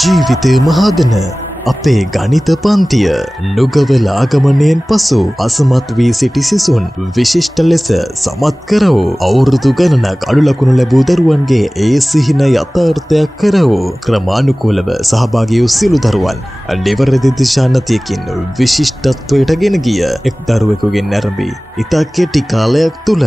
ජීවිතය මහදන අපේ ගනිත පන්තිය. නුගවල ආගමනයෙන් පසු අසමත් වී සිටි සිසුන් විශිෂ්ට ලෙස සමත් කර වූ අවුරුදු ගණනක් අඩු ලකුණු ලැබූ දරුවන්ගේ ඒ සිහින යථාර්ථයක් කර වූ ක්‍රමානුකූලව සහභාගී වූ සියලු දරුවන් නිවැරදි දිශානතියකින් විශිෂ්ටත්වයට ගෙන ගිය එක් දරුවෙකුගෙන් නැරඹී ඉතා කෙටි කාලයක් තුළ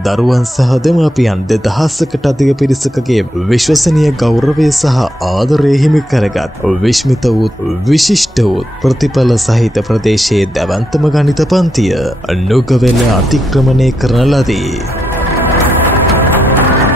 දරුවන් සහ දෙමාපියන් දෙදහස්සකට අධික පිරිසකගේ විශ්වසනය ගෞරවය සහ ආදරය හිමි කරගත් විශ්මිත වූ විශිෂ්ට වූ ප්‍රතිඵල සහිත ප්‍රදේශයේ දැවන්තම ගනිත පන්තිය නුගවෙල අතික්‍රමණය කරන ලදී.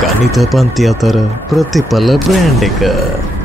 ගනිත පන්ති අතර ප්‍රතිඵල බ්‍රෑන්් එක.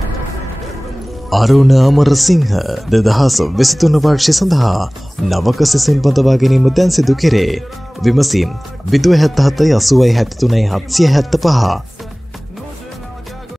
අරුණ අමරසිංහ දෙදහස විසිතුන වර්ෂය සඳහා නවක සිසින් පඳවා ගැනීම දැන් සිදු කෙරේ. විමසීම් විදුව හැත්තහතයි අසුවයි හැත්තතුනයි හත්සිය හැත්ත පහ